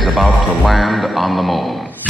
is about to land on the moon.